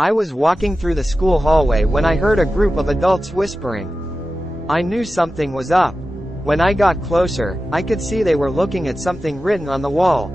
I was walking through the school hallway when I heard a group of adults whispering. I knew something was up. When I got closer, I could see they were looking at something written on the wall.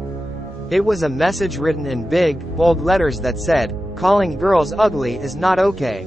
It was a message written in big, bold letters that said, calling girls ugly is not okay.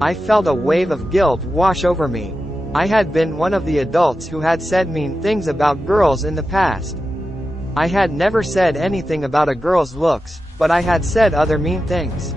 I felt a wave of guilt wash over me. I had been one of the adults who had said mean things about girls in the past. I had never said anything about a girl's looks, but I had said other mean things.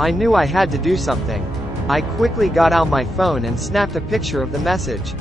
I knew I had to do something. I quickly got out my phone and snapped a picture of the message.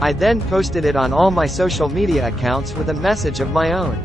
I then posted it on all my social media accounts with a message of my own.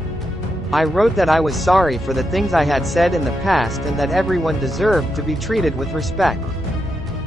I wrote that I was sorry for the things I had said in the past and that everyone deserved to be treated with respect.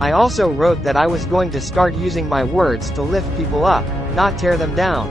I also wrote that I was going to start using my words to lift people up, not tear them down.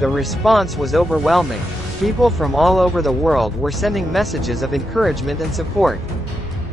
The response was overwhelming. People from all over the world were sending messages of encouragement and support.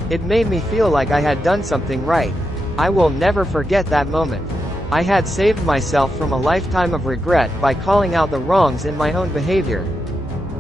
It made me feel like I had done something right. I will never forget that moment. I had saved myself from a lifetime of regret by calling out the wrongs in my own behavior.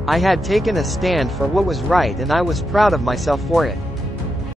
I had taken a stand for what was right and I was proud of myself for it.